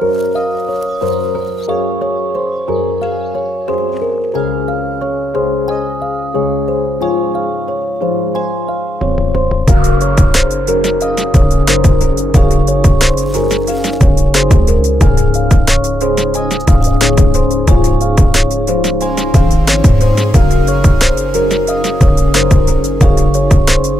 Música